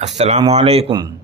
السلام علیکم۔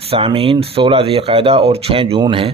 سامعین، سولہ ذی اور چھ جون ہیں۔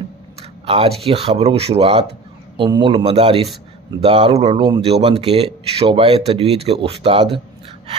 آج کی خبروں کی شروعات ام المدارس دارالعلوم دیوبند کے شعبہ تجوید کے استاد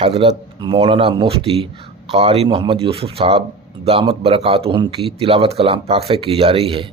حضرت مولانا مفتی قاری محمد یوسف صاحب دامت برکاتہم کی تلاوت کلام پاک سے کی جا رہی ہے،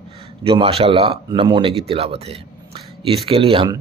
جو ماشاءاللہ نمونے کی تلاوت ہے۔ اس کے لیے ہم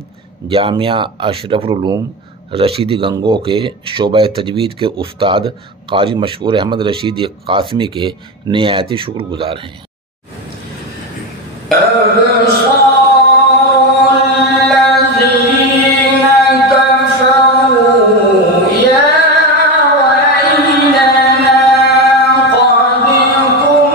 جامعہ اشرف العلوم رشیدی گنگو کے شعبہ تجوید کے استاد قاری مشہور احمد رشیدی قاسمی کے نہایتی شکر گزار ہیں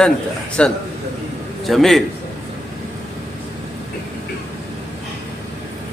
أحسنت أحسنت. جميل.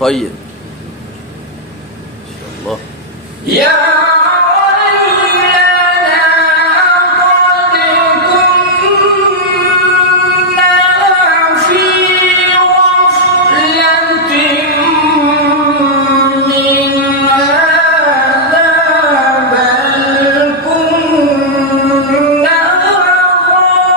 طيب. إن شاء الله. يا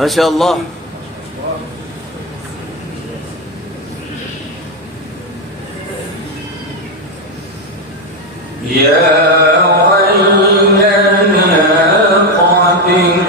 ما شاء الله. يا ويلنا قد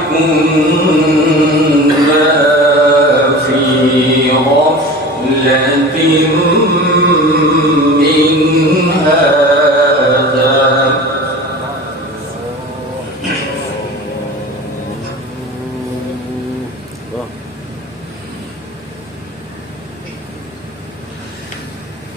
كنا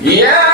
Yeah!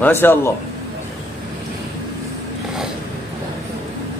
ما شاء الله.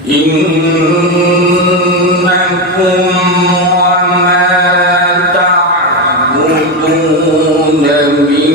إنكم وما تعبدون من